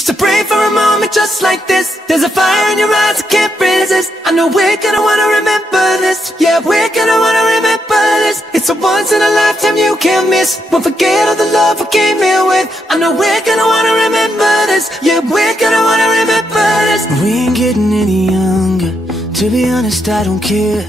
Used to pray for a moment just like this. There's a fire in your eyes I can't resist. I know we're gonna wanna remember this. Yeah, we're gonna wanna remember this. It's a once in a lifetime you can't miss. Won't forget all the love we came here with. I know we're gonna wanna remember this. Yeah, we're gonna wanna remember this. We ain't getting any younger. To be honest, I don't care.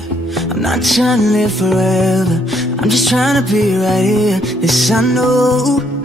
I'm not trying to live forever. I'm just trying to be right here. This I know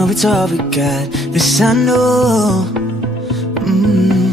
now it's all we got This I know. Mm.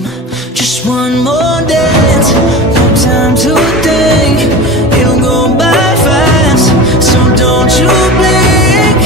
Just one more dance No time to think. It'll go by fast So don't you blink.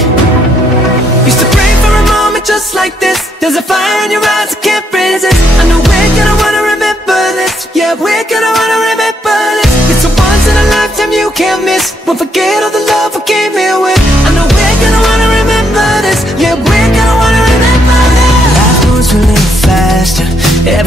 Used to pray for a moment just like this. There's a fire in your eyes I can't resist. I know we're gonna wanna remember this. Yeah, we're gonna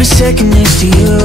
Every second next to you.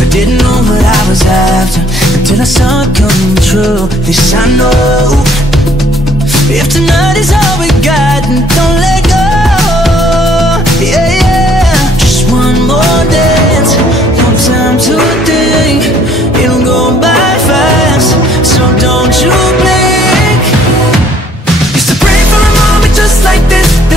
I didn't know what I was after Until I saw it coming true. This I know. If tonight is all we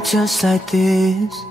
moment just like this.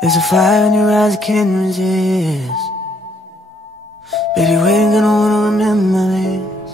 There's a fire in your eyes I can't resist. Baby, we ain't gonna wanna remember this.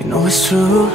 You know it's true.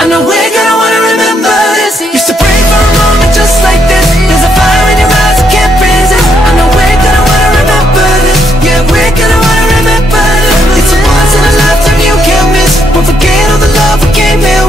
I know we're gonna wanna remember this. Used to pray for a moment just like this. There's a fire in your eyes I can't resist. I know we're gonna wanna remember this. Yeah, we're gonna wanna remember this. It's a once in a lifetime you can't miss. Won't forget all the love we gave you.